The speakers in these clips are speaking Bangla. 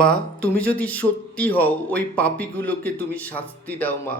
মা, তুমি যদি সত্যি হও, ওই পাপিগুলোকে তুমি শাস্তি দাও মা।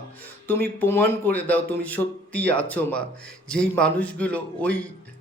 তুমি প্রমাণ করে দাও তুমি সত্যি আছো মা। যেই মানুষগুলো, ওই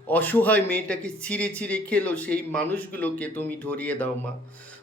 অসহায় মেয়েটাকে ছিঁড়ে ছিঁড়ে খেলো, সেই মানুষগুলোকে তুমি ধরিয়ে দাও মা।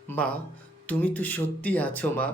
মা, তুমি তো সত্যি আছো মা।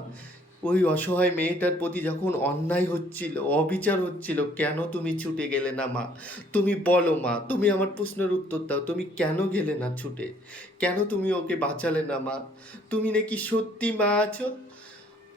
ওই অসহায় মেয়েটার প্রতি যখন অন্যায় হচ্ছিল, অবিচার হচ্ছিল, কেন তুমি ছুটে গেলে না মা? তুমি বলো মা, তুমি আমার প্রশ্নের উত্তর দাও, তুমি কেন গেলে না ছুটে? কেন তুমি ওকে বাঁচালে না মা? তুমি নাকি সত্যি মা আছো?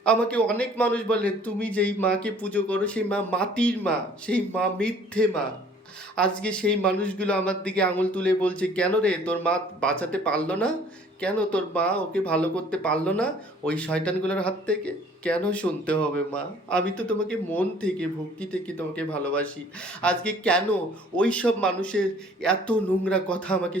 আমাকে অনেক মানুষ বলে, তুমি যেই মাকে পুজো করো, সেই মা মাটির মা, সেই মা মিথ্যে মা। আজকে সেই মানুষগুলো আমার দিকে আঙুল তুলে বলছে, কেন রে, তোর মা বাঁচাতে পারল না? কেন তোর মা ওকে ভালো করতে পারল না ওই শয়তানগুলোর হাত থেকে? কেন শুনতে হবে মা? আমি তো তোমাকে মন থেকে, ভক্তি থেকে তোমাকে ভালোবাসি। আজকে কেন ওই সব মানুষের এত নোংরা কথা আমাকে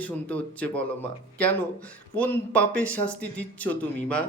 শুনতে হচ্ছে বলো মা? কেন? কোন পাপের শাস্তি দিচ্ছ তুমি মা?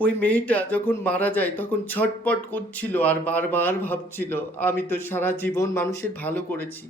ওই মেয়েটা যখন মারা যায় তখন ছটপট করছিল আর বারবার ভাবছিল, আমি তো সারা জীবন মানুষের ভালো করেছি,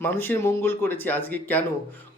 মানুষের মঙ্গল করেছি, আজকে কেন?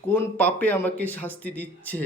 কোন পাপে আমাকে শাস্তি দিচ্ছে?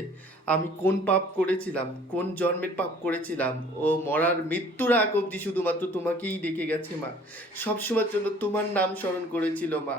আমি কোন পাপ করেছিলাম? কোন জন্মের পাপ করেছিলাম? ও মরার মৃত্যুর আগ অবধি শুধুমাত্র তোমাকেই ডেকে গেছে মা। সবসময়ের জন্য তোমার নাম স্মরণ করেছিল মা।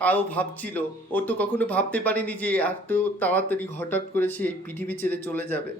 আও ভাবছিল, ও তো কখনো ভাবতে পারেনি যে এত তাড়াতাড়ি হঠাৎ করে সে এই পৃথিবী ছেড়ে চলে যাবে।